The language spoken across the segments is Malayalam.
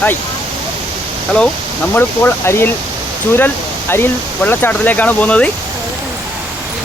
ഹായ്. ഹലോ നമ്മളിപ്പോൾ അരിയിൽ ചുരൽ അരിയിൽ വെള്ളച്ചാട്ടത്തിലേക്കാണ് പോകുന്നത്.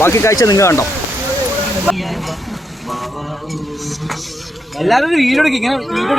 ബാക്കി കാഴ്ച നിങ്ങൾ കണ്ടോ? എല്ലാവരും വീഡിയോ ഇങ്ങനെ വീഡിയോ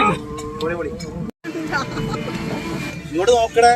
ഇങ്ങോട്ട് നോക്കണേ.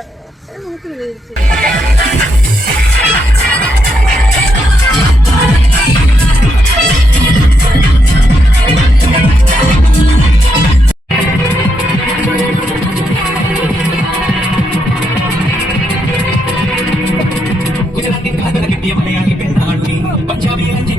മലയാളി പെണ്ണാണുനി പഞ്ചാബി അഞ്ചി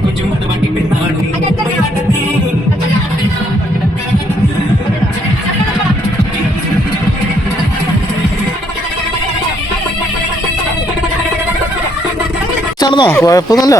നടന്നോ കുഴപ്പമൊന്നുമില്ല.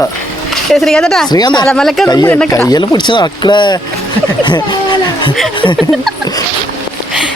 പിടിച്ച്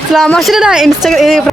സ്ലോ മോഷനിടാ ഇൻസ്റ്റാഗ്രാം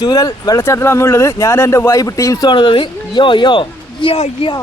ചൂരൽ വെള്ളച്ചാട്ടത്തിലാണ് ഉള്ളത് ഞാൻ എന്റെ വൈബ് ടീംസുമാണ് ഉള്ളത് യോ. യോ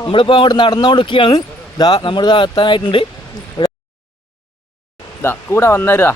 നമ്മളിപ്പോൾ അങ്ങോട്ട് നടന്നുകൊണ്ടിരിക്കുകയാണ് ഇതാ നമ്മളിതാ എത്താനായിട്ടുണ്ട്. ദാ ഇതാ കൂടെ വന്നേരാ.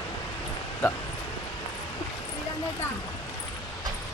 ഇതാ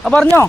ആ പറഞ്ഞോ.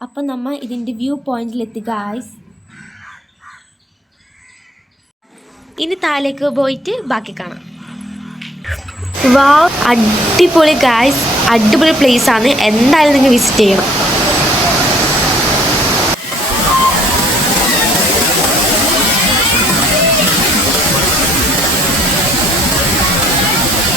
അപ്പം നമ്മ ഇതിന്റെ വ്യൂ പോയിന്റിൽ പോയിന്റിലെത്തി ഗായ്സ് ഇനി താഴേക്ക് പോയിട്ട് ബാക്കി കാണാം. വാ അടിപൊളി ഗായ്സ് അടിപൊളി പ്ലേസ് ആണ്. എന്തായാലും നിങ്ങൾ വിസിറ്റ് ചെയ്യണം.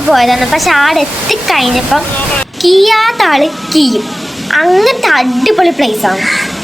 പോയതാണ്. പക്ഷെ ആടെ എത്തിക്കഴിഞ്ഞപ്പം കീയാത്ത ആൾ കീയും. അങ്ങനത്തെ അടിപൊളി ആണ്.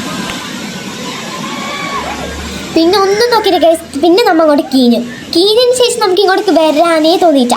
പിന്നെ ഒന്നും നോക്കിയിട്ട് ഗൈസ് പിന്നെ നമ്മൾ അങ്ങോട്ട് കീഞ്ഞു. കീഞ്ഞതിന് ശേഷം നമുക്ക് ഇങ്ങോട്ട് വരാനേ തോന്നിയിട്ട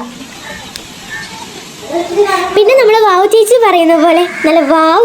പിന്നെ നമ്മൾ വാവ് ചേച്ചി പറയുന്ന പോലെ നല്ല വാവ്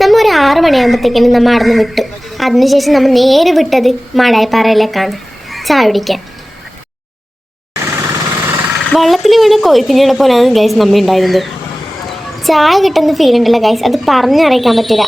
നമ്മ ഒരു ആറു മണിയാകുമ്പോഴത്തേക്കിനും നമ്മൾ അടന്ന് വിട്ടു. അതിനുശേഷം നമ്മൾ നേരെ വിട്ടത് മാടായിപ്പാറയിലേക്കാണ് ചായ കുടിക്കാൻ. വള്ളത്തിൽ വീണ് കൊയ്ക്കുഞ്ഞിനെ പോലെയാണ് ഗൈസ് നമ്മ ഉണ്ടായിരുന്നത്. ചായ കിട്ടുന്ന ഫീൽ ഉണ്ടല്ലോ ഗൈസ് അത് പറഞ്ഞറിയിക്കാൻ പറ്റില്ല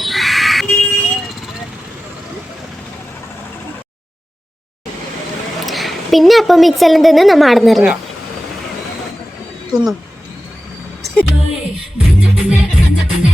പിന്നെ അപ്പം മിക്സ് എല്ലാം തിന്ന് നമ്മ അവിടെ നിന്നിരുന്നു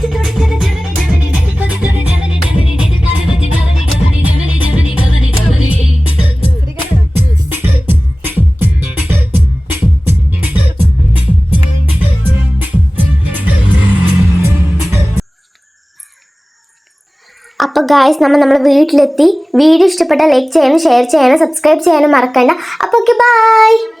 അപ്പോൾ ഗായ്സ് നമ്മൾ നമ്മുടെ വീട്ടിലെത്തി. വീഡിയോ ഇഷ്ടപ്പെട്ട ലൈക്ക് ചെയ്യാനും ഷെയർ ചെയ്യാനും സബ്സ്ക്രൈബ് ചെയ്യാനും മറക്കണ്ട. അപ്പോൾ ഓക്കെ ബൈ